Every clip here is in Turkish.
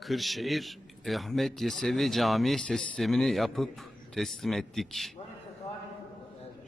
Kırşehir Ahmet Yesevi Camii ses sistemini yapıp teslim ettik.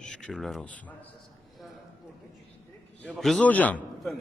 Şükürler olsun. Rıza hocam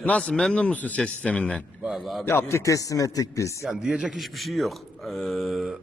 nasıl memnun musun ses sisteminden? Vallahi abi, Yaptık teslim ettik biz. Yani diyecek hiçbir şey yok. Ee,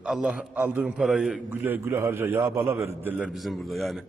Allah aldığın parayı güle güle harca yağ bala verdi derler bizim burada yani.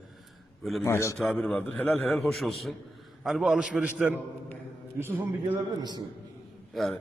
Böyle bir genel Maşallah. tabir vardır. Helal helal hoş olsun. Hani bu alışverişten Yusuf'un bir gelebilir misin? Yani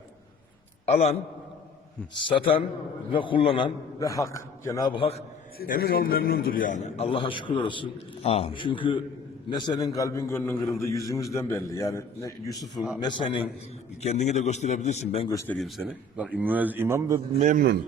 alan, satan ve kullanan ve hak. Cenab-ı Hak emin ol memnundur yani. Allah'a şükürler olsun. Amin. Çünkü ne senin kalbin gönlün kırıldı yüzünüzden belli. Yani ne Yusuf'un ne senin kendini de gösterebilirsin. Ben göstereyim seni. Bak imam, imam da memnun.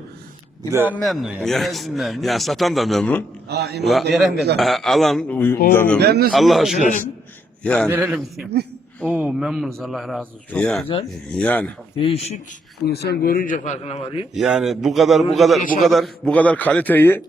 İmam memnun ya, Ya, memnun. ya satan da memnun. Ha, La- imam veren de alan da memnun. Allah'a şükür olsun. Yani, Verelim. Oo memnunuz Allah razı olsun. Çok yani, güzel. yani, Değişik. İnsan görünce farkına varıyor. yani bu kadar bu kadar bu kadar bu kadar kaliteyi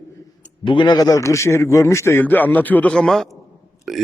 bugüne kadar Kırşehir'i görmüş değildi. Anlatıyorduk ama e,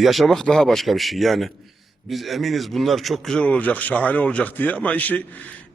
yaşamak daha başka bir şey yani. Biz eminiz bunlar çok güzel olacak, şahane olacak diye ama işi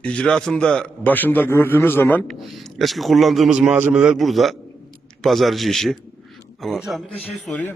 icraatında başında gördüğümüz zaman eski kullandığımız malzemeler burada. Pazarcı işi. Ama Hocam bir de şey sorayım.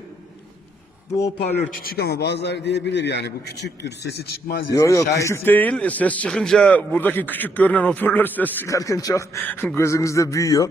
Bu hoparlör küçük ama bazıları diyebilir yani bu küçüktür sesi çıkmaz. Yok yok Şahit- küçük değil. E, Ses çıkınca buradaki küçük görünen hoparlör ses çıkarken çok gözünüzde büyüyor.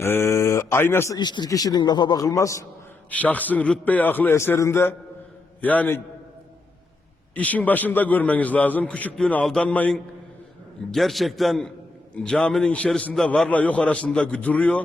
Ee, aynası iştir kişinin lafa bakılmaz. Şahsın rütbe aklı eserinde yani işin başında görmeniz lazım. Küçüklüğüne aldanmayın. Gerçekten caminin içerisinde varla yok arasında duruyor.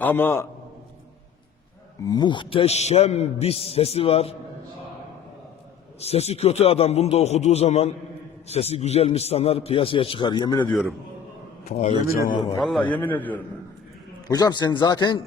Ama muhteşem bir sesi var. Sesi kötü adam bunu da okuduğu zaman sesi güzelmiş sanar piyasaya çıkar yemin ediyorum. yemin ediyorum. Vallahi yemin ediyorum. Hocam sen zaten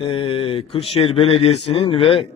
eee Kırşehir Belediyesi'nin ve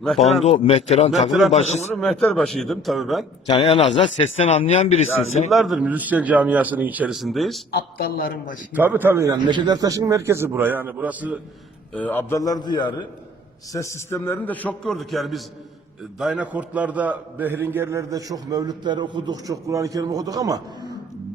Bando Mehteran takımının Mehteran başı. mehter başıydım tabii ben. Yani en azından sesten anlayan birisin Yani sen. yıllardır müzisyen camiasının içerisindeyiz. Aptalların başı. Tabii tabii yani Neşet Ertaş'ın merkezi burası yani burası e, Abdallar Diyarı. Ses sistemlerini de çok gördük yani biz e, Dynakort'larda, Behringerler'de çok mevlütler okuduk, çok Kur'an-ı Kerim okuduk ama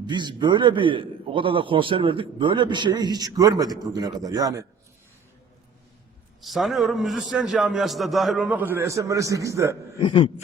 biz böyle bir, o kadar da konser verdik, böyle bir şeyi hiç görmedik bugüne kadar. Yani sanıyorum müzisyen camiası da dahil olmak üzere SMR 8'de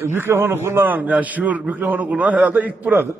mikrofonu kullanan, yani şuur mikrofonu kullanan herhalde ilk buradır.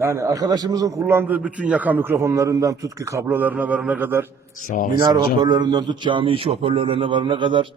Yani arkadaşımızın kullandığı bütün yaka mikrofonlarından tut ki kablolarına varana kadar, Sağ olasın minare hocam. hoparlöründen tut cami içi hoparlörlerine varana kadar,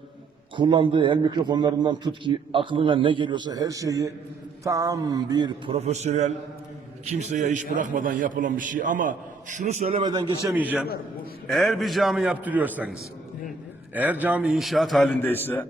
kullandığı el mikrofonlarından tut ki aklına ne geliyorsa her şeyi tam bir profesyonel, kimseye iş bırakmadan yapılan bir şey ama şunu söylemeden geçemeyeceğim. Eğer bir cami yaptırıyorsanız, eğer cami inşaat halindeyse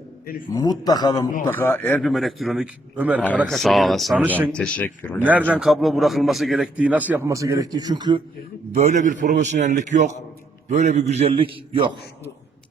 mutlaka ve mutlaka Erbim Elektronik Ömer Aynen, Karakaş'a sağ gelip olasın tanışın. teşekkürler Nereden hocam. kablo bırakılması gerektiği, nasıl yapılması gerektiği çünkü böyle bir profesyonellik yok. Böyle bir güzellik yok.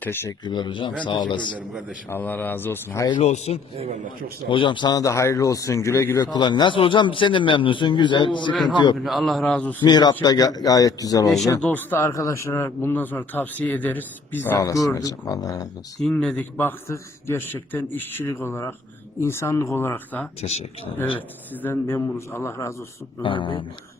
Teşekkürler hocam Ben sağ teşekkür olasın. ederim kardeşim. Allah razı olsun. Hayırlı olsun. Eyvallah çok sağ ol. Hocam sana da hayırlı olsun. Güle güle kullan. Nasıl hocam sen de memnunsun. Güzel. Sıkıntı yok. Elhamdülillah Allah razı olsun. Mihrap da ga- gayet güzel Eşe oldu. dosta arkadaşlara bundan sonra tavsiye ederiz. Biz Sağ de olasın gördük. hocam. Allah razı olsun. Dinledik, baktık. Gerçekten işçilik olarak, insanlık olarak da. Teşekkürler. Evet, sizden memnunuz. Allah razı olsun. Ömer Bey. Amin.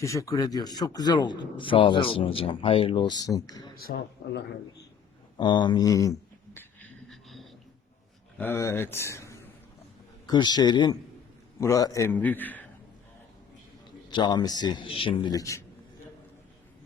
Teşekkür ediyoruz. Çok güzel oldu. Çok Sağ güzel olasın oldu. hocam. Hayırlı olsun. Sağ ol. Allah razı olsun. Amin. Evet. Kırşehir'in bura en büyük camisi şimdilik.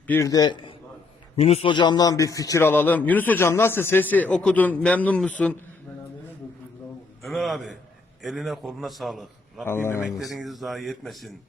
Bir de Yunus hocamdan bir fikir alalım. Yunus hocam nasıl sesi okudun? Memnun musun? Ömer abi eline koluna sağlık. Rabbim Allah emeklerinizi zayi etmesin.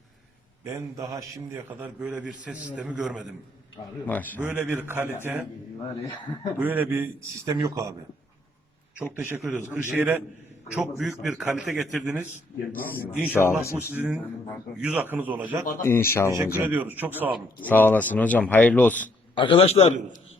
Ben daha şimdiye kadar böyle bir ses sistemi görmedim. Maşallah. Böyle bir kalite, böyle bir sistem yok abi. Çok teşekkür ederiz. Kırşehir'e çok büyük bir kalite getirdiniz. İnşallah bu sizin yüz akınız olacak. İnşallah Teşekkür hocam. ediyoruz. Çok sağ olun. Sağ olasın hocam. Hayırlı olsun. Arkadaşlar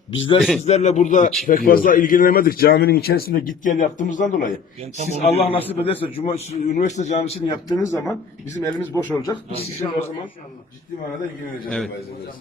bizler sizlerle burada pek fazla ilgilenemedik caminin içerisinde git gel yaptığımızdan dolayı. Siz Allah nasip ederse Cuma, üniversite camisini yaptığınız zaman bizim elimiz boş olacak. Biz sizin o zaman ciddi manada ilgileneceğiz. Evet.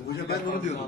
Hocam ben onu diyordum.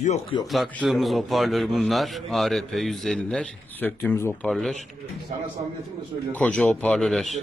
Yok yok. Taktığımız hoparlör bunlar. ARP 150'ler. Söktüğümüz hoparlör. Sana samimiyetimle söylüyorum. Koca hoparlörler.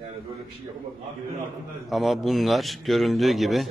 Yani böyle bir şey. Ama bunlar görüldüğü gibi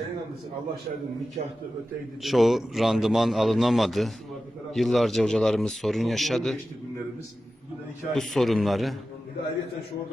Allah şahidim nikahtı öteydi. çoğu randıman alınamadı. Yıllarca hocalarımız sorun yaşadı. Bu sorunları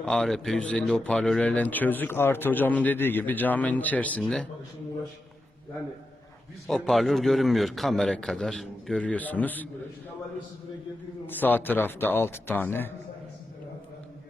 ARP 150 hoparlörlerle çözdük. Artı hocamın dediği gibi caminin içerisinde hoparlör görünmüyor. Kamera kadar görüyorsunuz. Sağ tarafta 6 tane.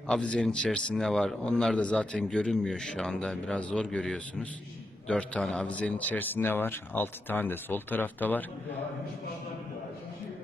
Avizenin içerisinde var. Onlar da zaten görünmüyor şu anda. Biraz zor görüyorsunuz. 4 tane avizenin içerisinde var. 6 tane de sol tarafta var.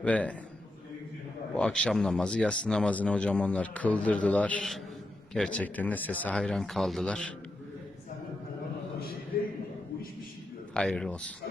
Ve bu akşam namazı, yatsı namazını hocam onlar kıldırdılar. Gerçekten de sese hayran kaldılar. Hayırlı olsun.